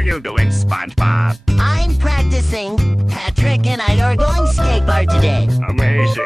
are you doing, SpongeBob? I'm practicing. Patrick and I are going skateboard today. Amazing.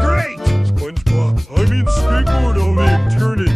Great! SpongeBob, I mean skateboard on the internet.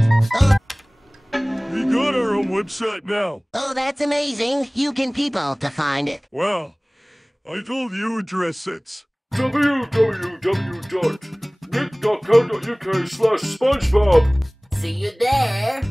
We got our own website now. oh, that's amazing. You can people to find it. Well, I told you address it. www.nick.co.uk slash SpongeBob. See you there.